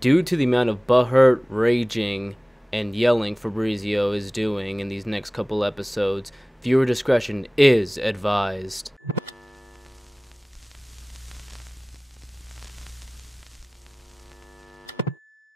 due to the amount of butthurt, raging, and yelling Fabrizio is doing in these next couple episodes, viewer discretion is advised.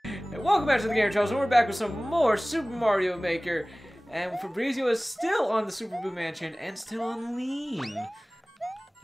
And welcome back to the Gamer Trials, and we're back with some more Super Mario Maker. And Fabrizio is still on the Super Boo Mansion and still on lean.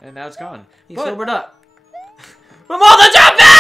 And now it's gone. He But- sobered up. From all the jumping!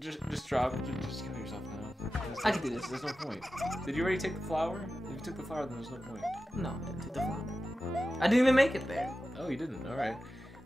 Just, just drop. Just kill yourself now. There's I no- can do this. There's no point. Did you already take the flower? If you took the flower, then there's no point. No, I didn't take the flower. I didn't even make it there. Oh, you didn't. All right.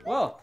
Well,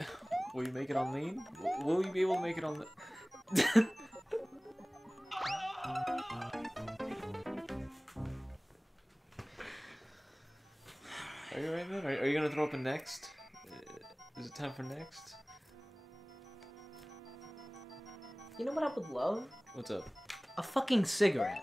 will you make it on lean? Will you be able to make it on the? Are you right, man? Are, are you gonna throw up a next? Uh, Is it time for next? You know what I would love? What's up? A fucking cigarette.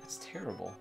That's terrible.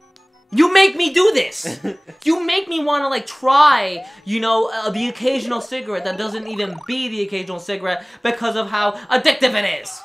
You make me do this! you make me want to like try, you know, uh, the occasional cigarette that doesn't even be the occasional cigarette because of how addictive it is.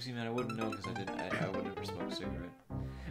See, man, I wouldn't know because I didn't. I, I would never smoke a cigarette.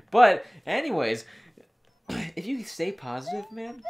But, anyways, if you stay positive, man,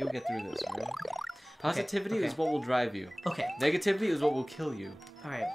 you'll get through this, alright? Positivity okay. is what will drive you. Okay, Negativity is what will kill you. all right.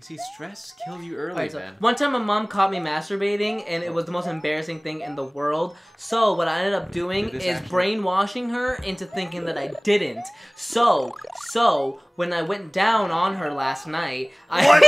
You see, stress kills you early, Alright, so man. one time my mom caught me masturbating and it was the most embarrassing thing in the world. So what I ended up doing is actually- brainwashing her into thinking that I didn't. So, so when I went down on her last night, I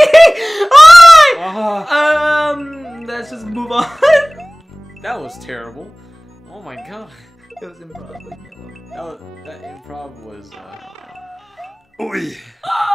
Ah, um let's just move on. that was terrible. Oh my god. it was improv. leave me alone. That, was, that improv was. Uh... Ah!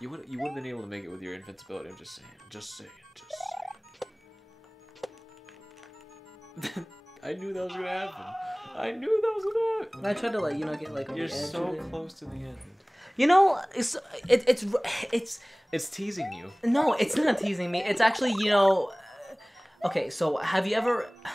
You would you would have been able to make it with your invincibility. I'm just saying. Just saying. Just saying. I knew that was gonna happen. I knew that was gonna happen. I tried to like you know get like on You're the edge so close to the end. You know it's it, it's it's It's teasing you. No, it's not teasing me. It's actually, you know. uh, Okay, so have you ever.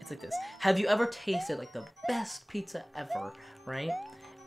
It's like this. Have you ever tasted like the best pizza ever, right?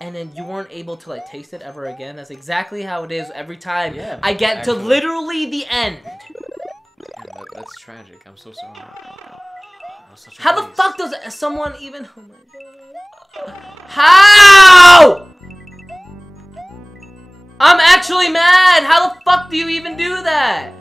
And then you weren't able to like taste it ever again? That's exactly how it is every time Yeah, I get actually. to literally the end. Damn, that, that's tragic. I'm so sorry. How the fuck does someone even. Oh my god. How? I'm actually mad! How the fuck do you even do that?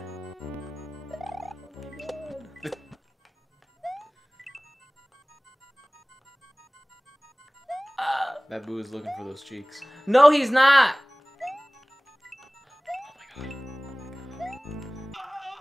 That boo is looking for those cheeks. No, he's not!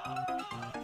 Oh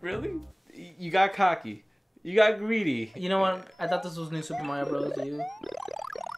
Really? You got cocky. You got greedy. You know what? I thought this was New Super Mario Bros. U,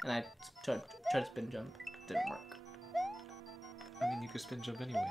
and I tried tried to spin jump. Didn't work. I mean, you could spin jump anyways.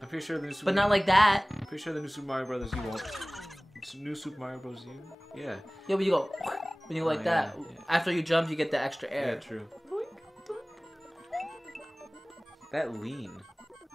I'm pretty sure the new Super But not like that. I'm pretty sure the new Super Mario Brothers U won't. It's New Super Mario Bros. U? Yeah. Yeah, but you go when you go Oh, like yeah, that. yeah. After you jump, you get the extra air. Yeah, true. That lean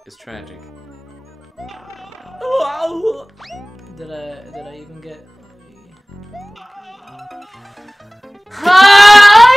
is tragic. Did I did I even get? Hi!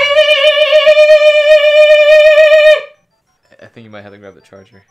I think you might have to grab the charger.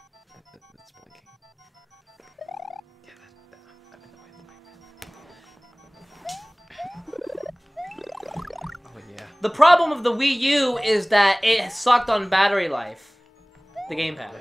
The problem of the Wii U is that it sucked on battery life. The gamepad.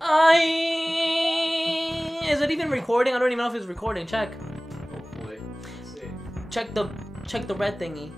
I is it even recording? I don't even know if it's recording. Check. Hopefully. Check the check the red thingy.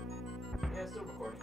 Yeah, it's still recording.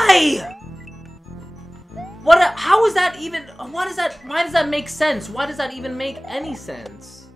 Why? What? How is that even? What is that? Why does that make sense? Why does that even make any sense?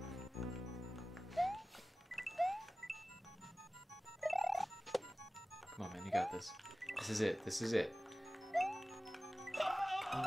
Come on, man, you got this. This is it. This is it.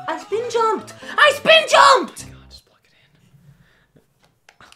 I spin jumped. I spin jumped. God, just plug it in.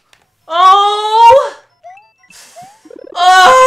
Oh! Oh!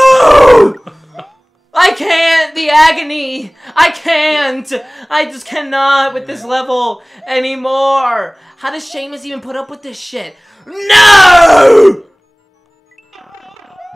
I can't! the agony. I can't. I just cannot with this level anymore. How does Seamus even put up with this shit? No!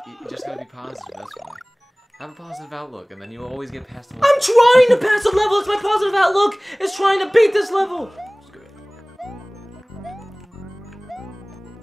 You you just gotta be positive, that's why. Have a positive outlook, and then you'll always get past the level. I'm trying to pass the level. It's my positive outlook. It's trying to beat this level.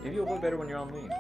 Maybe you'll play better when you're on lean.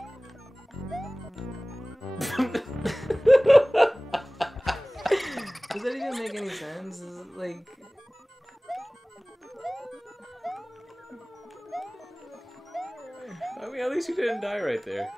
Least you didn't die right there.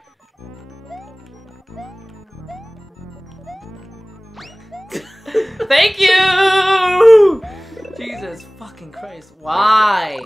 Thank you! Jesus fucking Christ. Why?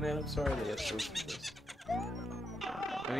Man, I'm sorry you have to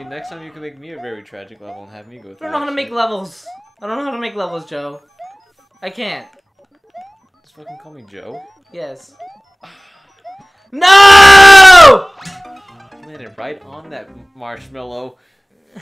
mean, next time you can make me a very tragic level and have me go through. I don't know how to make levels. I don't know how to make levels, Joe. I can't. Just fucking call me Joe. Yes. No! Landed right on that marshmallow.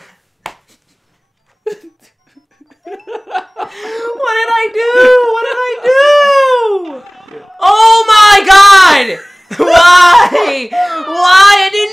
What did I do? What did I do? Oh my god! Why? Why? I did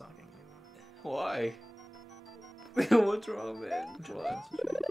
not talking. Why? What's wrong, man?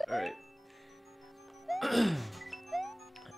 Alright.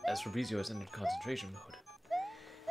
As Fabrizio has entered concentration mode,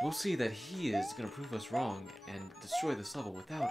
we'll see that he is gonna prove us wrong and destroy this level without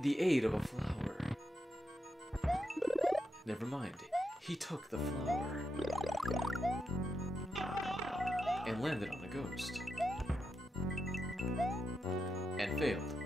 the aid of a flower. Never mind, he took the flower and landed on a ghost. And failed.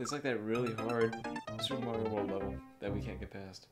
It's like that really hard Super Mario World level that we can't get past.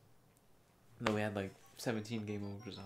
No, we had like 17 game overs on.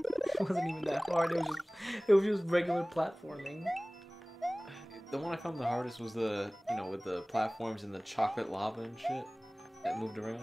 It wasn't even that hard. It was just, it was just regular platforming. The one I found the hardest was the, you know, with the platforms and the chocolate lava and shit that moved around.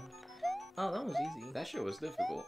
Oh, that was easy. That shit was difficult.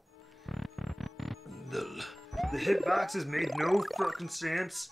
The, the hitboxes made no fucking sense.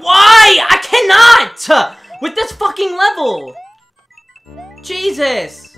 Why? I cannot! With this fucking level! Jesus!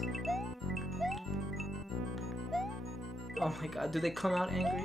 Oh my god, do they come out angry?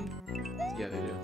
Yeah, they do.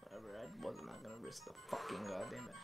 Whatever, I was not gonna risk the fucking goddamn it.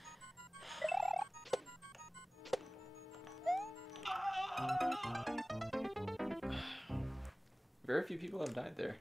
Very few people have died there.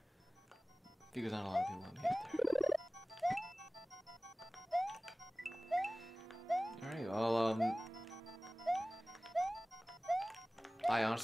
Because not a lot of people have it there.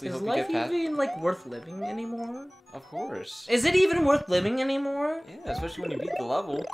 Honestly Is hope life get past... even, like, worth living anymore? Of course. Is it even worth living anymore? Yeah, especially when you beat the level.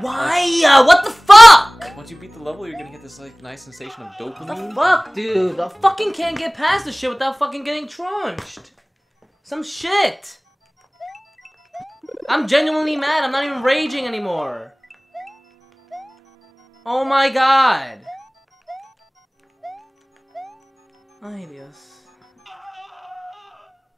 Why? Uh, what the fuck? Once you beat the level, you're gonna get this like nice sensation of dopamine. The fuck, dude? I fucking can't get past this shit without fucking getting trunched. Some shit. I'm genuinely mad. I'm not even raging anymore. Oh my god. Ay, Dios.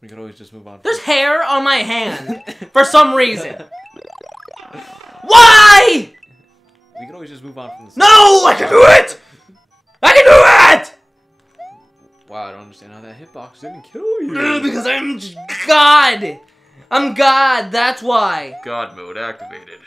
We could always just move on. There's hair on my hand for some reason. Why? we could always just move on from this. No, I can do it. I can do it. Wow, I don't understand how that hitbox didn't kill you. Because I'm God. I'm God. That's why. God mode activated.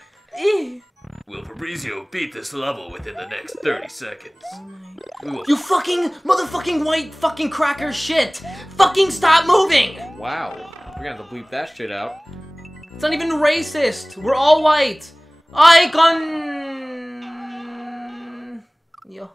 Will Fabrizio beat this level within the next 30 seconds? Oh we You fucking motherfucking white fucking cracker shit. Fucking stop moving. Wow, we're gonna have to bleep that shit out. It's not even racist. We're all white. Icon. Yo,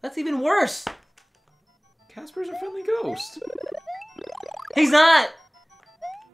that's even worse. Casper's a friendly ghost. He's not.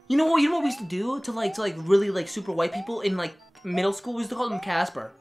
You know what? You know what we used to do to like to like really like super white people in like middle school? We used to call them Casper.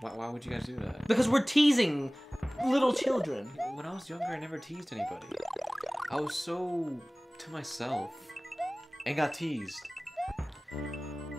Why, why would you guys do that? Because we're teasing little children. When I was younger, I never teased anybody. I was so to myself and got teased.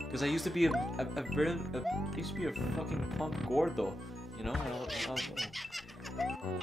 Because I used to be a, a, a very, a, I used to be a fucking plump gordo, you know? when I when I was little.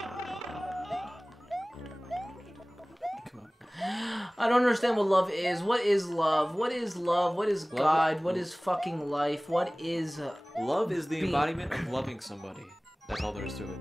I don't understand what love is. What is love? What is love? What is Love- God? What is fucking life? What is uh, Love is the embodiment of loving somebody. That's all there is to it.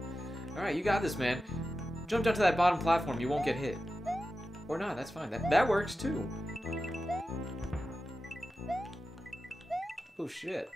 Alright, you got this, man. Jump down to that bottom platform, you won't get hit. Or not, that's fine. That, that works too. Oh shit.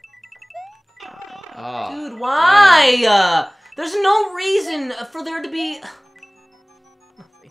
Ah. Dude, why? Uh, there's no reason for there to be. Nothing.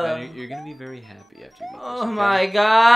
Man, you're, you're gonna be very happy after you beat this. Oh okay? my god!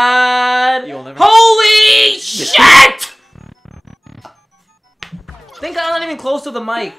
Close to the mic.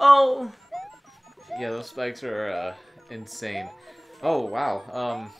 Oh. Yeah, those spikes are uh, insane. Oh wow. Um.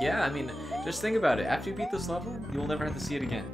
Yeah, I mean, just think about it. After you beat this level, you will never have to see it again.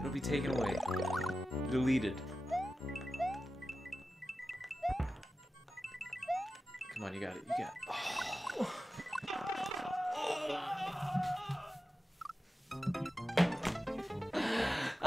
It'll be taken away, deleted. Come on, you got it. You got. It.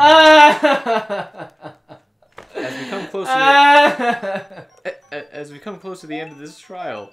As we come close to the, as we come close to the end of this trial,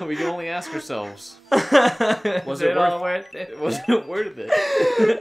we can only ask ourselves: Was it all worth- it? Was it worth it?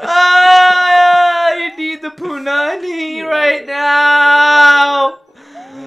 Ah, you need the punani right now.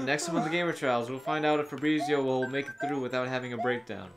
Next time on the Gamer Trials, we'll find out if Fabrizio will make it through without having a breakdown.